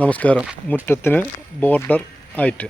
നമസ്കാരം. മുറ്റത്തിന് ബോർഡർ ആയിട്ട്.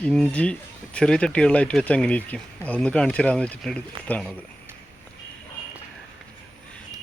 ഇഞ്ചി ചെറിയ ചട്ടികളിലായിട്ട് വെച്ച് അങ്ങനെ ഇരിക്കും. അതൊന്ന് കാണിച്ചു തരാമെന്ന് വെച്ചിട്ട് എടുത്താണത്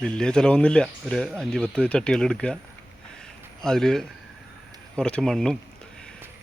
വലിയ ചിലവൊന്നുമില്ല. ഒരു അഞ്ച് പത്ത് ചട്ടികൾ എടുക്കുക. അതിൽ കുറച്ച് മണ്ണും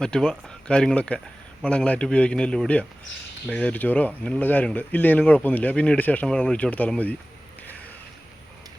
മറ്റു കാര്യങ്ങളൊക്കെ വളങ്ങളായിട്ട് ഉപയോഗിക്കുന്ന അല്ലെങ്കിൽ അരിച്ചോറോ അങ്ങനെയുള്ള കാര്യങ്ങൾ. ഇല്ലെങ്കിലും കുഴപ്പമൊന്നുമില്ല. പിന്നീട് ശേഷം വെള്ളം ഒഴിച്ചു കൊടുത്താലും മതി.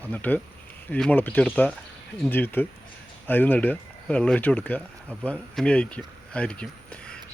എന്നിട്ട് ഈ മുളപ്പിച്ചെടുത്ത ഇഞ്ചി വിത്ത് അതിൽ നടുക വെള്ളം ഒഴിച്ച് കൊടുക്കുക. അപ്പോൾ ഇനി അയക്കും ആയിരിക്കും.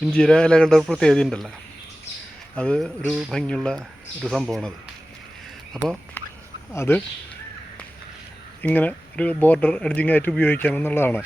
ഇനി ജീര ഇലകളുടെ ഒരു പ്രത്യേകത ഉണ്ടല്ലോ. അത് ഒരു ഭംഗിയുള്ള ഒരു സംഭവമാണത് അപ്പോൾ അത് ഇങ്ങനെ ഒരു ബോർഡർ എഡ്ജിങ് ആയിട്ട് ഉപയോഗിക്കാമെന്നുള്ളതാണ്.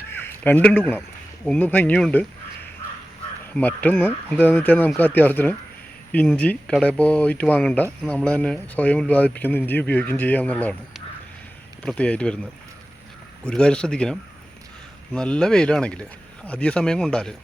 രണ്ടുണ്ട് ഗുണം. ഒന്ന് ഭംഗിയുണ്ട്. മറ്റൊന്ന് എന്താണെന്ന് വെച്ചാൽ നമുക്ക് അത്യാവശ്യത്തിന് ഇഞ്ചി കടയിൽ പോയിട്ട് വാങ്ങണ്ട. നമ്മൾ തന്നെ സ്വയം ഉൽപ്പാദിപ്പിക്കുന്ന ഇഞ്ചി ഉപയോഗിക്കുകയും ചെയ്യാമെന്നുള്ളതാണ് പ്രത്യേകമായിട്ട് വരുന്നത്. ഒരു കാര്യം ശ്രദ്ധിക്കണം. നല്ല വെയിലാണെങ്കിൽ അധിക സമയം കൊണ്ടാൽ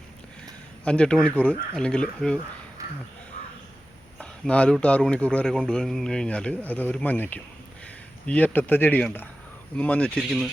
അഞ്ചെട്ട് മണിക്കൂർ അല്ലെങ്കിൽ ഒരു നാല് തൊട്ട് ആറ് മണിക്കൂർ വരെ കൊണ്ടുവന്നു കഴിഞ്ഞാൽ അത് ഒരു മഞ്ഞയ്ക്കും. ഈ അറ്റത്തെ ചെടി കണ്ട ഒന്ന് മഞ്ഞച്ചിരിക്കുന്നത്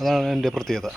അതാണ് എന്റെ പ്രത്യേകത.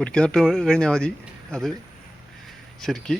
ഒരിക്കൽ നട്ട് കഴിഞ്ഞാൽ മതി. അത് ശരിക്ക്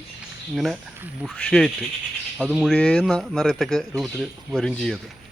ഇങ്ങനെ ബുഷിയായിട്ട് അത് മുഴുവൻ നിറയത്തക്ക രൂപത്തിൽ വരും ചെയ്യത്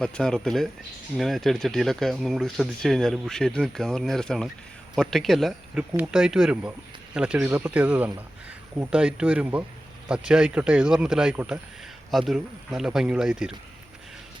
പച്ച നിറത്തിൽ ഇങ്ങനെ ചെടിച്ചട്ടിയിലൊക്കെ ഒന്നും കൂടി ശ്രദ്ധിച്ചു കഴിഞ്ഞാൽ ബുഷിയായിട്ട് നിൽക്കുക എന്ന് പറഞ്ഞ രസമാണ്. ഒറ്റയ്ക്കല്ല ഒരു കൂട്ടായിട്ട് വരുമ്പോൾ ഇലച്ചെടിയുടെ പ്രത്യേകത തന്നെ കൂട്ടായിട്ട് വരുമ്പോൾ പച്ച ആയിക്കോട്ടെ ഏത് വർണത്തിലായിക്കോട്ടെ അതൊരു നല്ല ഭംഗിയുള്ളതായി തീരും.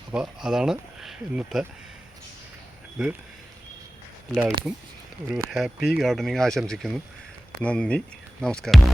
അപ്പോൾ അതാണ് ഇന്നത്തെ ഇത്. എല്ലാവർക്കും ഒരു ഹാപ്പി ഗാർഡനിങ് ആശംസിക്കുന്നു. നന്ദി നമസ്കാരം.